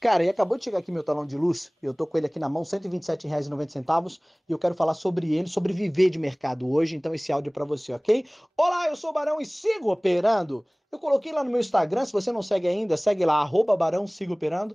Cara, e acabou de chegar aqui meu talão de luz, eu tô com ele aqui na mão, R$ 127,90, e eu quero falar sobre ele, sobre viver de mercado hoje, então esse áudio é para você, ok? Olá, eu sou o Barão e sigo operando. Eu coloquei lá no meu Instagram, se você não segue ainda, segue lá, arroba Barão, sigo operando.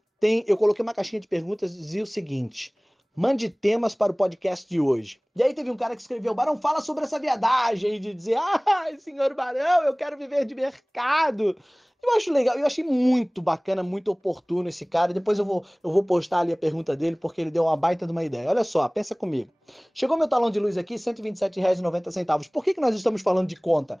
Tem, eu coloquei uma caixinha de perguntas e dizia o seguinte, mande temas para o podcast de hoje. E aí teve um cara que escreveu, Barão, fala sobre essa viadagem de dizer, ah, senhor Barão, eu quero viver de mercado. Eu acho legal, eu achei muito bacana, muito oportuno esse cara. Depois eu vou, eu vou postar ali a pergunta dele, porque ele deu uma baita de uma ideia. Olha só, pensa comigo. Chegou meu talão de luz aqui, R$ 127,90. Por que, que nós estamos falando de conta?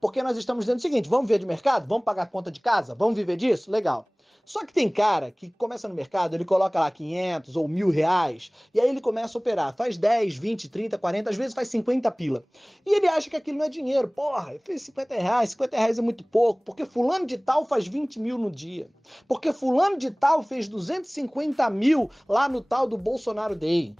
Porque nós estamos dizendo o seguinte: vamos ver de mercado? Vamos pagar conta de casa? Vamos viver disso? Legal. Só que tem cara que começa no mercado, ele coloca lá 500 ou mil reais, e aí ele começa a operar. Faz 10, 20, 30, 40, às vezes faz 50 pila. E ele acha que aquilo não é dinheiro. Porra, eu fiz 50 reais, 50 reais é muito pouco, porque fulano de tal faz 20 mil no dia. Porque fulano de tal fez 250 mil lá no tal do Bolsonaro Day.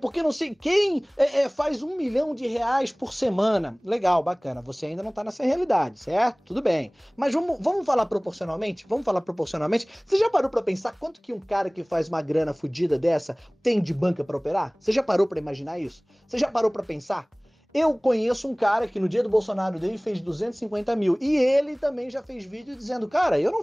Porque não sei quem é, é, faz um milhão de reais por semana. Legal, bacana. Você ainda não está nessa realidade, certo? Tudo bem. Mas vamos, vamos falar proporcionalmente? Vamos falar proporcionalmente? Você já parou para pensar quanto que um cara que faz uma grana fodida dessa tem de banca para operar? Você já parou para imaginar isso? Você já parou para pensar? Eu conheço um cara que no dia do Bolsonaro dele fez 250 mil. E ele também já fez vídeo dizendo: Cara, eu não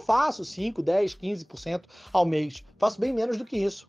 faço 5, 10, 15% ao mês. Faço bem menos do que isso.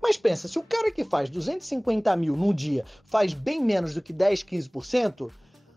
Mas pensa, se o cara que faz 250 mil no dia faz bem menos do que 10, 15%,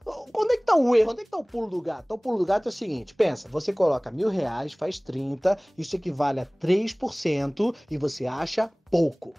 quando é que tá o erro? Onde é que tá o pulo do gato? O pulo do gato é o seguinte: pensa, você coloca mil reais, faz 30, isso equivale a 3% e você acha pouco.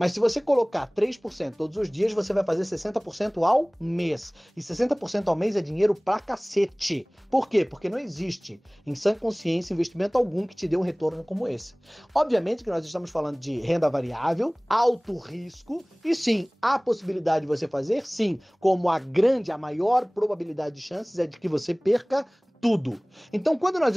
Mas se você colocar 3% todos os dias, você vai fazer 60% ao mês. E 60% ao mês é dinheiro pra cacete. Por quê? Porque não existe, em sã consciência, investimento algum que te dê um retorno como esse. Obviamente que nós estamos falando de renda variável, alto risco, e sim, há possibilidade de você fazer, sim, como a grande, a maior probabilidade de chances é de que você perca tudo. Então, quando nós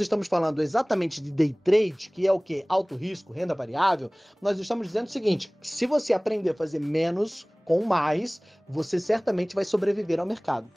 estamos falando exatamente de day trade, que é o que? Alto risco, renda variável, nós estamos dizendo o seguinte: se você aprender a fazer menos com mais, você certamente vai sobreviver ao mercado.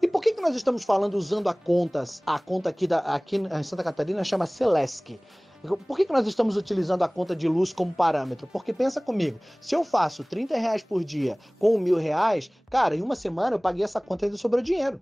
E por que, que nós estamos falando usando a contas, a conta aqui, da, aqui em Santa Catarina chama Celesc? Por que, que nós estamos utilizando a conta de luz como parâmetro? Porque pensa comigo, se eu faço 30 reais por dia com mil reais, cara, em uma semana eu paguei essa conta e ainda sobrou dinheiro.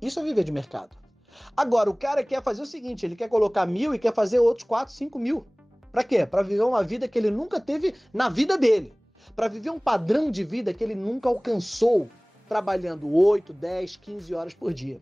Isso é viver de mercado. Agora, o cara quer fazer o seguinte: ele quer colocar mil e quer fazer outros 4, 5 mil. Para quê? Para viver uma vida que ele nunca teve na vida dele. Para viver um padrão de vida que ele nunca alcançou, trabalhando 8, 10, 15 horas por dia.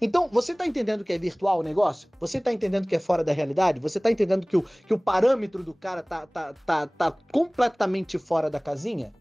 Então, você está entendendo que é virtual o negócio? Você está entendendo que é fora da realidade? Você está entendendo que o, que o parâmetro do cara tá, tá, tá, tá completamente fora da casinha?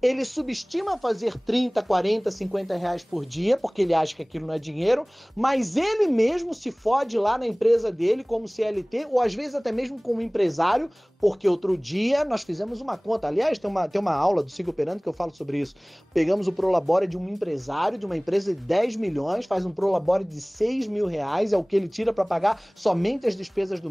Ele subestima fazer 30, 40, 50 reais por dia, porque ele acha que aquilo não é dinheiro, mas ele mesmo se fode lá na empresa dele como CLT, ou às vezes até mesmo como empresário, porque outro dia nós fizemos uma conta. Aliás, tem uma, tem uma aula do Sigo Operando que eu falo sobre isso. Pegamos o Prolabore de um empresário, de uma empresa de 10 milhões, faz um Prolabore de 6 mil reais, é o que ele tira para pagar somente as despesas do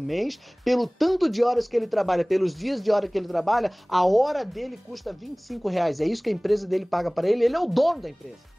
mês. Pelo tanto de horas que ele trabalha, pelos dias de hora que ele trabalha, a hora dele custa 25 reais. É isso que a empresa dele paga para ele. Ele é o dono da empresa.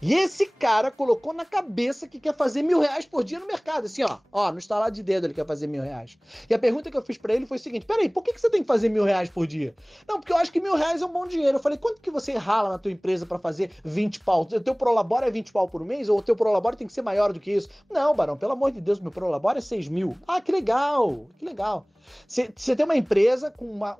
E esse cara colocou na cabeça que quer fazer mil reais por dia no mercado. Assim, ó, ó, no estalar de dedo ele quer fazer mil reais. E a pergunta que eu fiz para ele foi o seguinte: peraí, por que, que você tem que fazer mil reais por dia? Não, porque eu acho que mil reais é um bom dinheiro. Eu falei, quanto que você rala na tua empresa para fazer 20 pau? O teu Prolabore é 20 pau por mês? Ou o teu Prolabore tem que ser maior do que isso? Não, Barão, pelo amor de Deus, meu Prolabore é 6 mil. Ah, que legal, que legal. Você tem uma empresa com uma,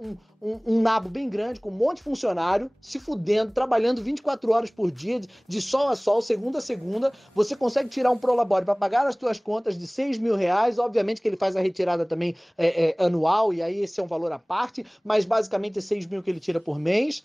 um, um, um, nabo bem grande, com um monte de funcionário, se fudendo, trabalhando 24 horas por dia, de, de sol a sol, segunda a segunda. Você consegue tirar um Prolabore para pagar as suas contas de 6 mil reais. Obviamente que ele faz a retirada também é, é, anual, e aí esse é um valor à parte, mas basicamente é 6 mil que ele tira por mês.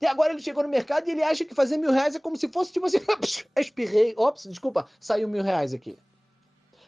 E agora ele chegou no mercado e ele acha que fazer mil reais é como se fosse tipo assim, espirrei, ops, desculpa, saiu mil reais aqui.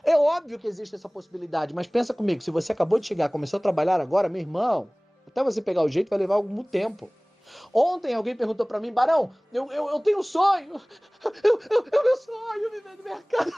É óbvio que existe essa possibilidade, mas pensa comigo, se você acabou de chegar, começou a trabalhar agora, meu irmão, até você pegar o jeito vai levar algum tempo. Ontem alguém perguntou para mim, Barão, eu, eu, eu tenho um sonho, eu, eu, eu meu sonho viver no mercado,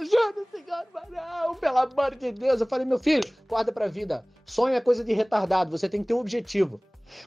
ajuda, senhor Barão, pelo amor de Deus. Eu falei, meu filho, acorda pra vida, sonho é coisa de retardado, você tem que ter um objetivo.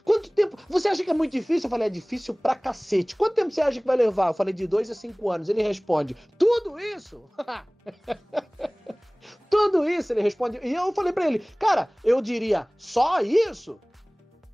Quanto tempo? Você acha que é muito difícil? Eu falei, é difícil pra cacete. Quanto tempo você acha que vai levar? Eu falei, de dois a cinco anos. Ele responde, tudo isso? Tudo isso ele responde. E eu falei para ele, cara, eu diria só isso?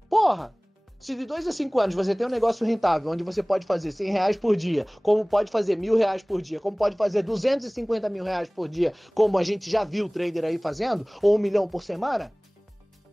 Porra, se de dois a cinco anos você tem um negócio rentável, onde você pode fazer 100 reais por dia, como pode fazer mil reais por dia, como pode fazer 250 mil reais por dia, como a gente já viu o trader aí fazendo, ou um milhão por semana,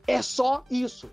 é só isso.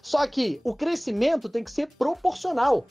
Só que o crescimento tem que ser proporcional.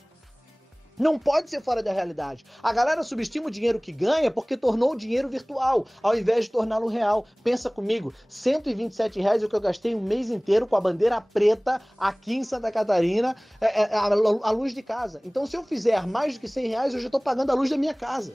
Não pode ser fora da realidade. A galera subestima o dinheiro que ganha porque tornou o dinheiro virtual, ao invés de torná-lo real. Pensa comigo, 127 reais é o que eu gastei um mês inteiro com a bandeira preta aqui em Santa Catarina, é, é, a, a, luz de casa. Então, se eu fizer mais do que 100 reais, eu já estou pagando a luz da minha casa.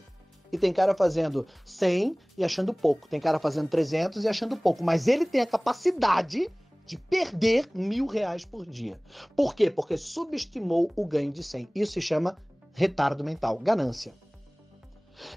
E tem cara fazendo 100 e achando pouco. Tem cara fazendo 300 e achando pouco. Mas ele tem a capacidade de perder mil reais por dia. Por quê? Porque subestimou o ganho de 100. Isso se chama retardo mental, ganância.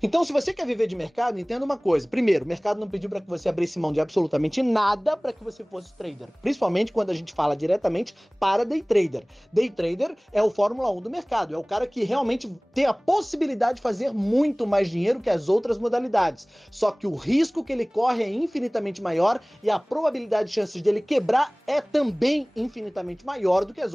Então, se você quer viver de mercado, entenda uma coisa. Primeiro, o mercado não pediu para que você abrisse mão de absolutamente nada para que você fosse trader. Principalmente quando a gente fala diretamente para day trader. Day trader é o Fórmula 1 do mercado. É o cara que realmente tem a possibilidade de fazer muito mais dinheiro que as outras modalidades. Só que o risco que ele corre é infinitamente maior e a probabilidade de chances dele quebrar é também infinitamente maior do que as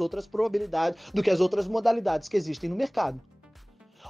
outras probabilidades, do que as outras modalidades que existem no mercado.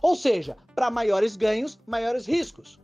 Ou seja, para maiores ganhos, maiores riscos.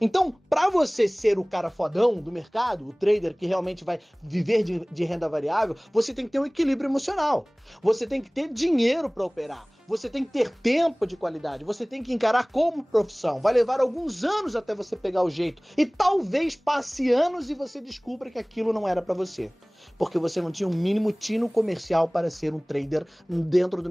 Então, para você ser o cara fodão do mercado, o trader que realmente vai viver de, de, renda variável, você tem que ter um equilíbrio emocional. Você tem que ter dinheiro para operar. Você tem que ter tempo de qualidade. Você tem que encarar como profissão. Vai levar alguns anos até você pegar o jeito. E talvez passe anos e você descubra que aquilo não era para você. Porque você não tinha um mínimo tino comercial para ser um trader dentro do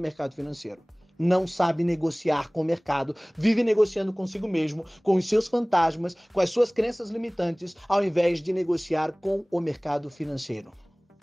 mercado financeiro não sabe negociar com o mercado, vive negociando consigo mesmo, com os seus fantasmas, com as suas crenças limitantes, ao invés de negociar com o mercado financeiro.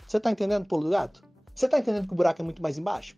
Você está entendendo, pulo do gato? Você está entendendo que o buraco é muito mais embaixo?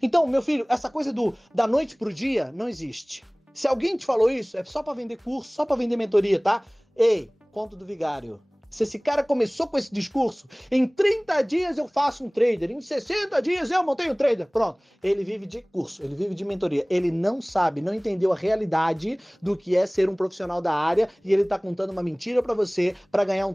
Então, meu filho, essa coisa do da noite para o dia não existe. Se alguém te falou isso, é só para vender curso, só para vender mentoria, tá? Ei, conto do vigário. Se esse cara começou com esse discurso, em 30 dias eu faço um trader, em 60 dias eu montei um trader, pronto. Ele vive de curso, ele vive de mentoria. Ele não sabe, não entendeu a realidade do que é ser um profissional da área e ele tá contando uma mentira para você para ganhar um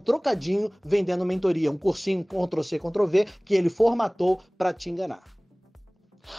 trocadinho vendendo mentoria, um cursinho Ctrl-C, Ctrl-V que ele formatou para te enganar.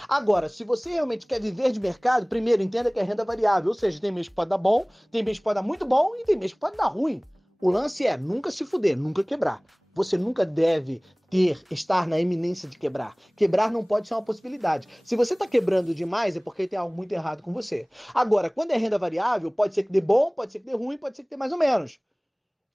Agora, se você realmente quer viver de mercado, primeiro entenda que é renda variável, ou seja, tem mês que pode dar bom, tem mês que pode dar muito bom e tem mês que pode dar ruim. O lance é nunca se fuder, nunca quebrar. Você nunca deve ter, estar na iminência de quebrar. Quebrar não pode ser uma possibilidade. Se você está quebrando demais, é porque tem algo muito errado com você. Agora, quando é renda variável, pode ser que dê bom, pode ser que dê ruim, pode ser que dê mais ou menos.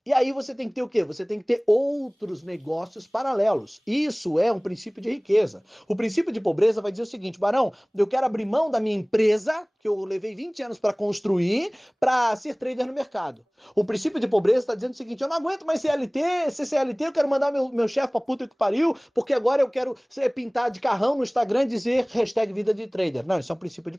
E aí você tem que ter o quê? Você tem que ter outros negócios paralelos. Isso é um princípio de riqueza. O princípio de pobreza vai dizer o seguinte, Barão, eu quero abrir mão da minha empresa, que eu levei 20 anos para construir, para ser trader no mercado. O princípio de pobreza está dizendo o seguinte, eu não aguento mais CLT, ser CLT, eu quero mandar meu, meu chefe pra puta que pariu, porque agora eu quero ser, pintar de carrão no Instagram e dizer hashtag vida de trader. Não, isso é um princípio de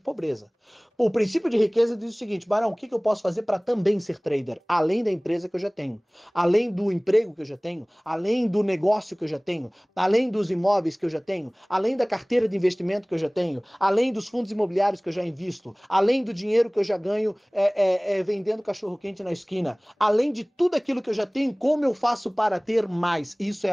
pobreza. O princípio de riqueza diz o seguinte, Barão, o que, que eu posso fazer para também ser trader, além da empresa que eu já tenho? além do emprego que eu já tenho, além do negócio que eu já tenho, além dos imóveis que eu já tenho, além da carteira de investimento que eu já tenho, além dos fundos imobiliários que eu já invisto, além do dinheiro que eu já ganho é, é, é, vendendo cachorro-quente na esquina, além de tudo aquilo que eu já tenho, como eu faço para ter mais? Isso é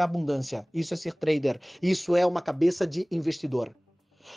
abundância, isso é ser trader, isso é uma cabeça de investidor.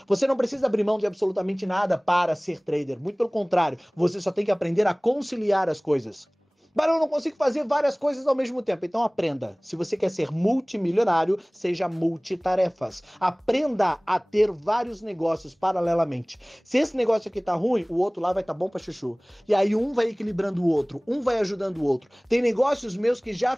Você não precisa abrir mão de absolutamente nada para ser trader. Muito pelo contrário, você só tem que aprender a conciliar as coisas. Barão, eu não consigo fazer várias coisas ao mesmo tempo. Então aprenda. Se você quer ser multimilionário, seja multitarefas. Aprenda a ter vários negócios paralelamente. Se esse negócio aqui tá ruim, o outro lá vai tá bom para chuchu. E aí um vai equilibrando o outro, um vai ajudando o outro. Tem negócios meus que já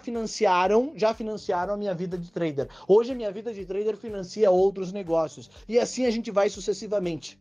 financiaram, já financiaram a minha vida de trader. Hoje a minha vida de trader financia outros negócios. E assim a gente vai sucessivamente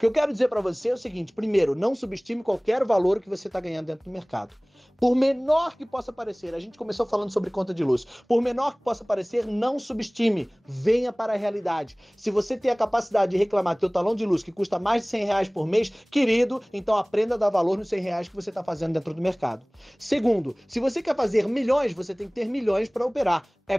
que eu quero dizer para você é o seguinte: primeiro, não subestime qualquer valor que você está ganhando dentro do mercado. Por menor que possa parecer, a gente começou falando sobre conta de luz. Por menor que possa parecer, não subestime. Venha para a realidade. Se você tem a capacidade de reclamar teu talão de luz que custa mais de 100 reais por mês, querido, então aprenda a dar valor nos 100 reais que você está fazendo dentro do mercado. Segundo, se você quer fazer milhões, você tem que ter milhões para operar. É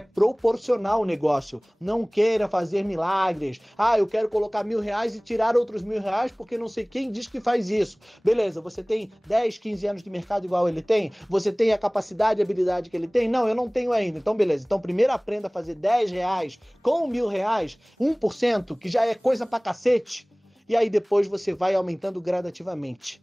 proporcional o negócio. Não queira fazer milagres. Ah, eu quero colocar mil reais e tirar outros mil reais porque não sei quem diz que faz isso. Beleza, você tem 10, 15 anos de mercado igual ele tem? Você tem a capacidade e habilidade que ele tem? Não, eu não tenho ainda. Então, beleza. Então, primeiro aprenda a fazer 10 reais com mil reais, 1%, que já é coisa pra cacete. E aí depois você vai aumentando gradativamente.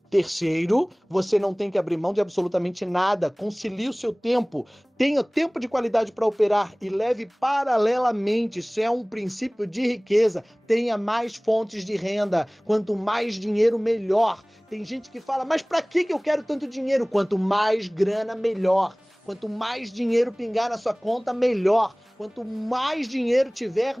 Terceiro, você não tem que abrir mão de absolutamente nada. Concilie o seu tempo. Tenha tempo de qualidade para operar e leve paralelamente. Isso é um princípio de riqueza. Tenha mais fontes de renda. Quanto mais dinheiro, melhor. Tem gente que fala, mas para que eu quero tanto dinheiro? Quanto mais grana, melhor. Quanto mais dinheiro pingar na sua conta, melhor. Quanto mais dinheiro tiver,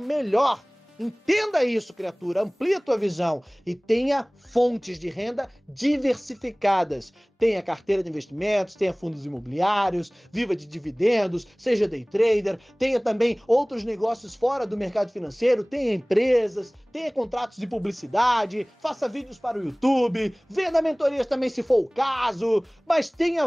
melhor. Entenda isso, criatura. Amplie a tua visão e tenha fontes de renda diversificadas tenha carteira de investimentos, tenha fundos imobiliários, viva de dividendos, seja day trader, tenha também outros negócios fora do mercado financeiro, tenha empresas, tenha contratos de publicidade, faça vídeos para o YouTube, venda mentorias também se for o caso, mas tenha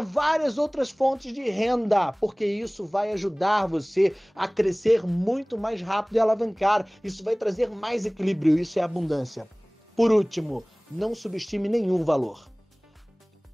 várias outras fontes de renda, porque isso vai ajudar você a crescer muito mais rápido e alavancar. Isso vai trazer mais equilíbrio, isso é abundância. Por último, não subestime nenhum valor.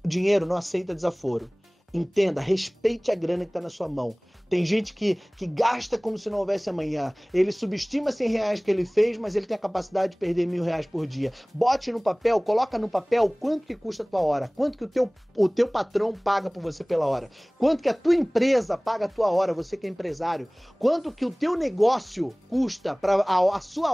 O dinheiro não aceita desaforo. Entenda, respeite a grana que está na sua mão. Tem gente que, que gasta como se não houvesse amanhã. Ele subestima 100 reais que ele fez, mas ele tem a capacidade de perder mil reais por dia. Bote no papel, coloca no papel quanto que custa a tua hora, quanto que o teu, o teu patrão paga por você pela hora, quanto que a tua empresa paga a tua hora, você que é empresário, quanto que o teu negócio custa, para a, a sua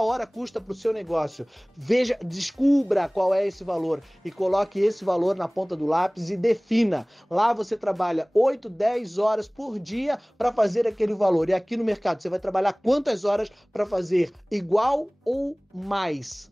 hora custa para o seu negócio. Veja, descubra qual é esse valor e coloque esse valor na ponta do lápis e defina. Lá você trabalha 8, 10 horas por dia para fazer aquele valor. E aqui no mercado, você vai trabalhar quantas horas para fazer igual ou mais?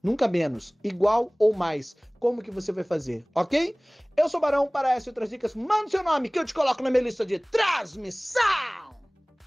Nunca menos, igual ou mais. Como que você vai fazer, ok? Eu sou Barão, para essa e outras dicas, manda seu nome que eu te coloco na minha lista de transmissão!